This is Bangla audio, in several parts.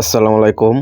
আসসালামু আলাইকুম।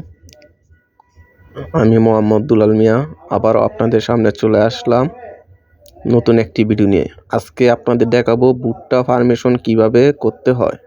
আমি মোহাম্মদ দুলাল মিয়া, আবারও আপনাদের সামনে চলে আসলাম নতুন একটি ভিডিও নিয়ে। আজকে আপনাদের দেখাবো ভুট্টা ফার্মেশন কীভাবে করতে হয়।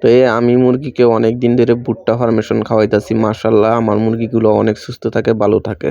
তো এই আমি মুরগিকে অনেক দিন ধরে ভুট্টা ফার্মেশন খাওয়াইতেছি মার্শাল্লাহ আমার মুরগিগুলো অনেক সুস্থ থাকে, ভালো থাকে।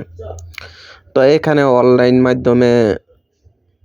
তো এখানে অনলাইন মাধ্যমে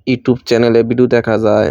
ইউটিউব চ্যানেলে ভিডিও দেখা যায়।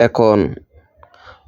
এখন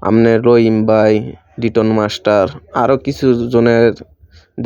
আমনের রহিম ভাই লিটন মাস্টার আরও কিছু জনের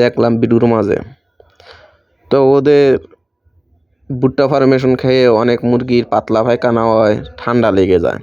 দেখলাম ভিডিওর মাঝে। তো ওদের ভুট্টা ফার্মেশন খেয়ে অনেক মুরগির পাতলা পায়খানা হয়, ঠান্ডা লেগে যায়।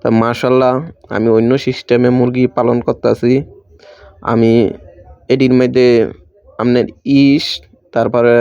তা মার্শাল্লাহ আমি অন্য সিস্টেমে মুরগি পালন করতেছি। আমি এটির মধ্যে আপনার ইস তারপরে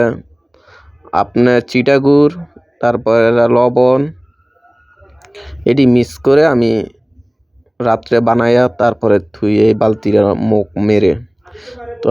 আপনার চিটাগুড়, তারপরে লবণ, এটি মিক্স করে আমি রাত্রে বানাইয়া তারপরে ধুয়ে বালতির মুখ মেরে। তো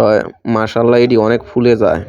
মাশাল্লাহ এটি অনেক ফুলে যায়।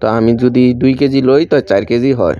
তো আমি যদি দুই কেজি লই, তো চার কেজি হয়।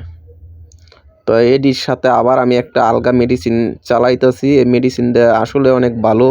তো এটির সাথে আবার আমি একটা আলগা মেডিসিন চালাইতেছি। এই মেডিসিনটা আসলে অনেক ভালো।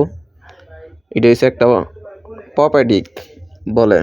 এটা হচ্ছে একটা পপেডিক বলে।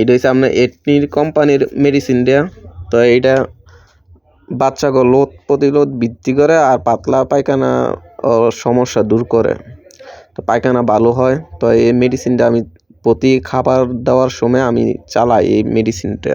এটা হচ্ছে আপনার এটনির কোম্পানির মেডিসিন দেয়া তো এইটা বাচ্চাকে লোদ প্রতিরোধ বৃদ্ধি করে আর পাতলা পায়খানা সমস্যা দূর করে। তো পায়খানা ভালো হয়, তো এই মেডিসিনটা আমি প্রতি খাবার দেওয়ার সময় আমি চালাই এই মেডিসিনটা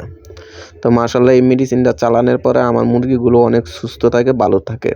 তো মার্শাল্লাহ এই মেডিসিনটা চালানোর পরে আমার মুরগিগুলো অনেক সুস্থ থাকে, ভালো থাকে।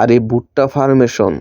আর এই ভুট্টা ফার্মেশন,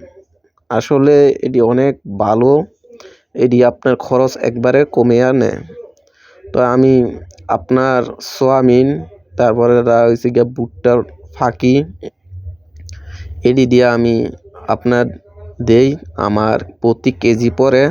আসলে এটি অনেক ভালো, এটি আপনার খরচ একবারে কমে আনে। তো আমি আপনার সোয়াবিন, তারপরে হয়েছে গিয়ে ভুট্টার ফাঁকি, এটি দিয়ে আমি আপনার দেই আমার প্রতি কেজি পরে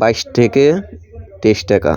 বাইশ থেকে তেইশ টাকা।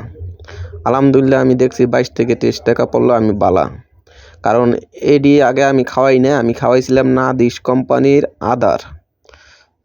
আলহামদুলিল্লাহ আমি দেখছি বাইশ থেকে তেইশ টাকা পড়ল, আমি বালা। কারণ এডি আগে আমি খাওয়াই না আমি খাওয়াইছিলাম নাদিস কোম্পানির আদার।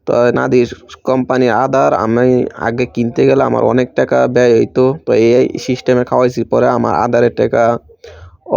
তো নাদিস কোম্পানির আদার আমি আগে কিনতে গেলে আমার অনেক টাকা ব্যয় হইতো, তো এই সিস্টেমে খাওয়াইছি, পরে আমার আদারের টাকা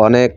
অনেক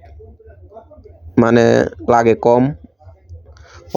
মানে লাগে কম।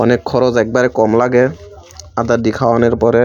অনেক খরচ একবারে কম লাগে আদার দিয়ে খাওয়ানোর পরে।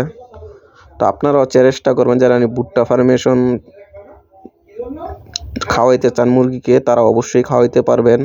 তো আপনারাও চেষ্টা করবেন যারা আমি ভুট্টা ফার্মেশন খাওয়াইতে চান মুরগিকে, তারা অবশ্যই খাওয়াইতে পারবেন।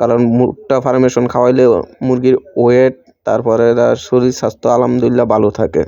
কারণ ভুট্টা ফার্মেশন খাওয়াইলে মুরগির ওয়েট তারপরে তার শরীর স্বাস্থ্য আলহামদুলিল্লাহ ভালো থাকে।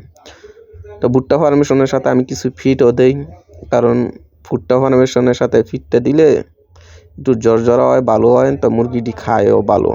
তো ভুট্টা ফার্মেশনের সাথে আমি কিছু ফিটও দেই, কারণ ভুট্টা ফার্মেশনের সাথে ফিটটা দিলে একটু জর্জরা হয়, ভালো হয়, তো মুরগিটি খায়ও ভালো।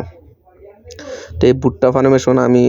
তো এই ভুট্টা ফার্মেশন আমি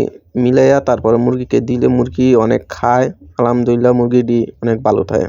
মিলাইয়া তারপরে মুরগিকে দিলে মুরগি অনেক খায়, আলহামদুলিল্লাহ মুরগিটি অনেক ভালো থাকে।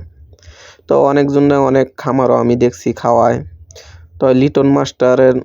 তো অনেকজনে অনেক খামারও আমি দেখছি খাওয়ায়। তো লিটন মাস্টারের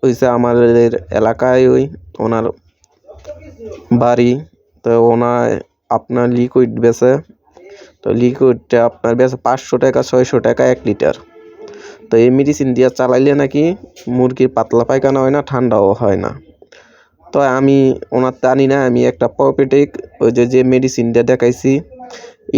হয়েছে আমাদের এলাকায় ওই, ওনার বাড়ি। তো ওনার আপনার লিকুইড বেছে তো লিকুইডটা আপনার বেছে পাঁচশো টাকা, ছয়শো টাকা এক লিটার। তো এই মেডিসিন দিয়ে চালাইলে নাকি মুরগির পাতলা পায়খানা হয় না, ঠান্ডাও হয় না। তো আমি ওনার তো আনি না, আমি একটা পপেটিক ওই যে যে মেডিসিনটা দেখাইছি,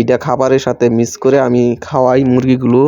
এটা খাবারের সাথে মিক্স করে আমি খাওয়াই মুরগিগুলো।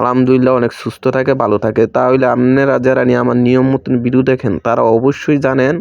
আলহামদুলিল্লাহ অনেক সুস্থ থাকে, ভালো থাকে। তাহলে আপনারা যারা নিয়ে আমার নিয়ম মতন ভিডিও দেখেন, তারা অবশ্যই জানেন,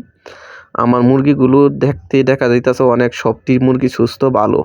আমার মুরগিগুলো দেখতে দেখা যাইতেছে অনেক সবটি মুরগি সুস্থ, ভালো।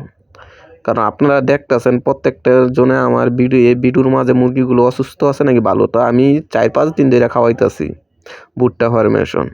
কারণ আপনারা দেখতেছেন প্রত্যেকটা জনে আমার ভিডিও এই ভিডিওর মাঝে মুরগিগুলো অসুস্থ আছে নাকি ভালো? তো আমি চার পাঁচ দিন ধরে খাওয়াইতেছি, ভুট্টা ফার্মেশন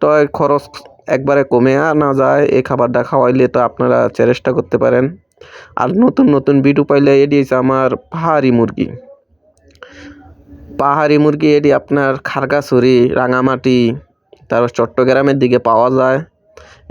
তো খরচ একবারে কমে না যায় এই খাবারটা খাওয়াইলে তো আপনারা চেষ্টা করতে পারেন। আর নতুন নতুন ভিডিও পাইলে এটি আমার পাহাড়ি মুরগি। পাহাড়ি মুরগি এটি আপনার খারগাছড়ি, রাঙামাটি, তারপর চট্টগ্রামের দিকে পাওয়া যায়।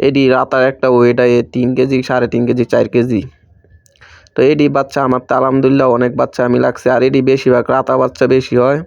এটি রাতার একটা ওয়েটায় তিন কেজি, সাড়ে তিন কেজি, চার কেজি। তো এটি বাচ্চা আমার তো আলহামদুলিল্লাহ অনেক বাচ্চা আমি লাগছে, আর এটি বেশিরভাগ রাতা বাচ্চা বেশি হয়,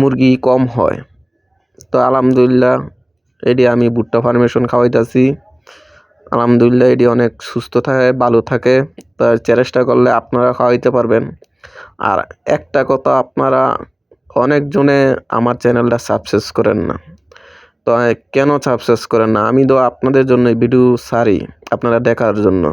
মুরগি কম হয়। তো আলহামদুলিল্লাহ, এটি আমি ভুট্টা ফার্মেশন খাওয়াইতেছি। আলহামদুলিল্লাহ, এটি অনেক সুস্থ থাকে, ভালো থাকে। তার চেষ্টা করলে আপনারা খাওয়াইতে পারবেন। আর একটা কথা, আপনারা অনেকজনে আমার চ্যানেলটা সাবসেস করেন না। তো কেন সাবসেস করেন না? আমি তো আপনাদের জন্য ভিডিও সারি আপনারা দেখার জন্য।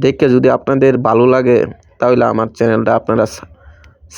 দেখে যদি আপনাদের ভালো লাগে, তাহলে আমার চ্যানেলটা আপনারা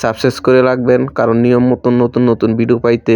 সাবসেস করে রাখবেন। কারণ নিয়ম মতন নতুন নতুন ভিডিও পাইতে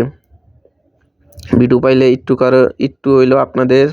ভিডিও পাইলে একটু কারও, একটু হইলেও আপনাদের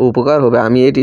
উপকার হবে। আমি এটি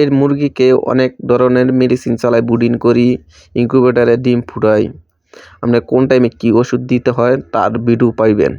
এর মুরগিকে অনেক ধরনের মেডিসিন চালাই বুডিং করি ইনকিউবেটারে ডিম ফুটাই। আপনি কোন টাইমে কী ওষুধ দিতে হয় তার ভিডিও পাইবেন।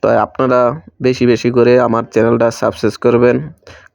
তো আপনারা বেশি বেশি করে আমার চ্যানেলটা সাবস্ক্রাইব করবেন।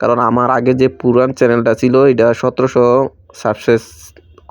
কারণ আমার আগে যে পুরান চ্যানেলটা ছিল, এটা সতেরোশো সাবস্ক্রাইব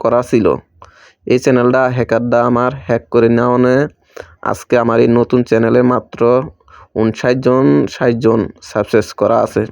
করা ছিল। এই চ্যানেলটা হ্যাকাররা আমার হ্যাক করে নেওয়ানে আজকে আমার এই নতুন চ্যানেলে মাত্র উনষাট জন, ষাট জন সাবস্ক্রাইব করা আছে।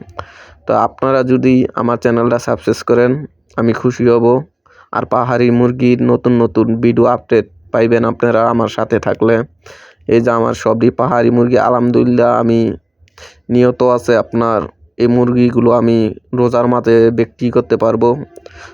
তো আপনারা যদি আমার চ্যানেলটা সাবসেস করেন, আমি খুশি হব। আর পাহাড়ি মুরগির নতুন নতুন ভিডিও আপডেট পাইবেন আপনারা আমার সাথে থাকলে। এই যে আমার সবই পাহাড়ি মুরগি, আলহামদুলিল্লাহ আমি নিয়ত আছে আপনার। এই মুরগিগুলো আমি রোজার মাঝে বিক্রি করতে পারব।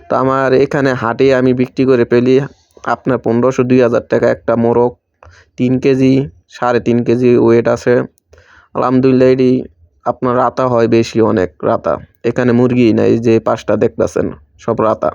তো আমার এখানে হাটে আমি বিক্রি করে পেলি আপনার পনেরোশো, দুই হাজার টাকা একটা মোরগ। তিন কেজি, সাড়ে তিন কেজি ওয়েট আছে। আলহামদুলিল্লাহ এটি আপনার রাতা হয় বেশি অনেক রাতা। এখানে মুরগি নাই, যে পাঁচটা দেখতেছেন, সব রাতা।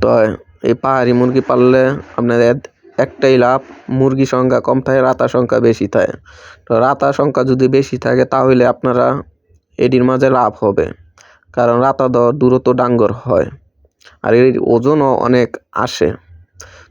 তো এই পাহাড়ি মুরগি পাললে আপনার একটাই লাভ, মুরগি সংখ্যা কম থাকে, রাতা সংখ্যা বেশি থাকে। তো রাতা সংখ্যা যদি বেশি থাকে, তাহলে আপনারা এটির মাঝে লাভ হবে। কারণ রাতা দর দূরত্ব ডাঙ্গর হয়, আর এর ওজনও অনেক আসে।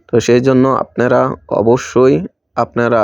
তো সেই জন্য আপনারা অবশ্যই আপনারা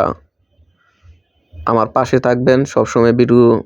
আমার পাশে থাকবেন, সবসময় ভিডিও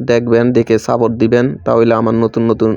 দেখবেন, দেখে সাপোর্ট দিবেন। তাহলে আমার নতুন নতুন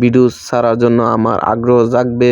ভিডিও ছাড়ার জন্য আমার আগ্রহ জাগবে।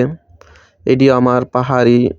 এটি আমার পাহাড়ি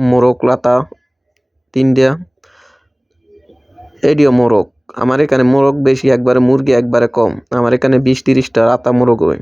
মোরগ লাতা, তিনটা। এটিও মোরগ। আমার এখানে মোরগ বেশি, একবারে মুরগি একবারে কম। আমার এখানে বিশ তিরিশটা রাতা মোরগ হয়।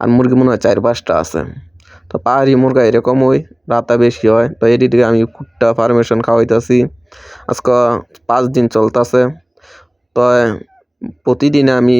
আর মুরগি মনে হয় চার পাঁচটা আছে। তো পাহাড়ি মুরগা এরকম ওই রাতা বেশি হয়। তো এদিকে আমি কুট্টা ফার্মেশন খাওয়াইতেছি। আজকে পাঁচ দিন চলতেছে। তো প্রতিদিন আমি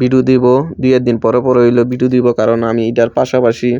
ভিডিও দিব, দুই দিন পরে পরে হইল ভিডিও দিব, কারণ আমি এটার পাশাপাশি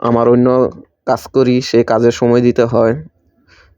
আমার অন্য কাজ করি, সে কাজে সময় দিতে হয়।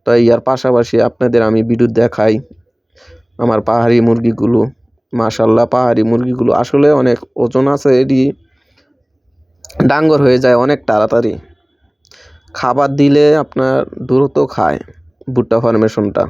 তো ইয়ার পাশাপাশি আপনাদের আমি ভিডিও দেখাই আমার পাহাড়ি মুরগিগুলো। মাশাল্লাহ পাহাড়ি মুরগিগুলো আসলে অনেক ওজন আছে এটি ডাঙ্গর হয়ে যায় অনেক তাড়াতাড়ি। খাবার দিলে আপনার দ্রুত খায় ভুট্টা ফরমেশনটা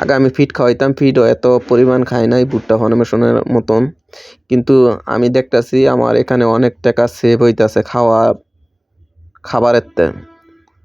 আগে আমি ফিট খাওয়াইতাম ফিটও এত পরিমাণ খাই নাই ভুট্টা ফরমেশনের মতন। কিন্তু আমি দেখতাছি আমার এখানে অনেক টাকা সেভ হইতাছে খাওয়া খাবারের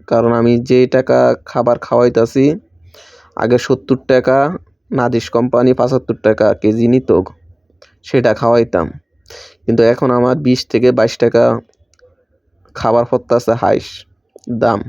কারণ আমি যে টাকা খাবার খাওয়াইতাছি, আগে সত্তর টাকা, নাদিস কোম্পানি পঁচাত্তর টাকা কেজি নিত সেটা খাওয়াইতাম। কিন্তু এখন আমার বিশ থেকে বাইশ টাকা খাবার পড়তেছে হাইস দাম।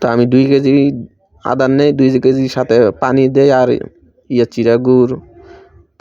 তা আমি দুই কেজি আদার নেই, দুই কেজির সাথে পানি দেই আর ইয়ে চিরা গুড়,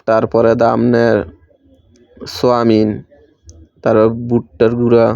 তারপরে দাম নেয় সোয়াবিন, তারপর ভুট্টার গুঁড়া,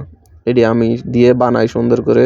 এটি আমি দিয়ে বানাই সুন্দর করে।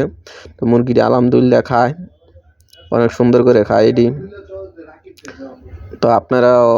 তো মুরগিটি আলহামদুলিল্লাহ খায়, অনেক সুন্দর করে খায় এটি। তো আপনারাও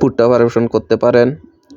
ভুট্টা ফার্মেশন করতে পারেন।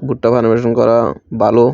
ভুট্টা ফার্মেশন করা ভালো।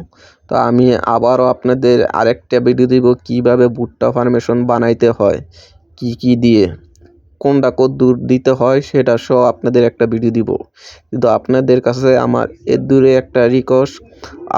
তো আমি আবারও আপনাদের আরেকটা ভিডিও দিব, কীভাবে ভুট্টা ফার্মেশন বানাইতে হয়, কি কি দিয়ে, কোনটা কদ্দূর দিতে হয় সেটা সহ আপনাদের একটা ভিডিও দিব। কিন্তু আপনাদের কাছে আমার এর দূরে একটা রিকোয়েস্ট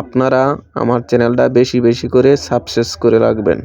আপনারা আমার চ্যানেলটা বেশি বেশি করে সাবস্ক্রাইব করে রাখবেন।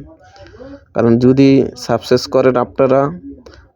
কারণ যদি সাবস্ক্রাইব করেন আপনারা,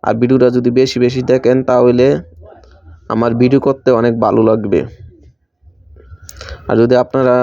আর ভিডিওটা যদি বেশি বেশি দেখেন তাহলে আমার ভিডিও করতে অনেক ভালো লাগবে। আর যদি আপনারা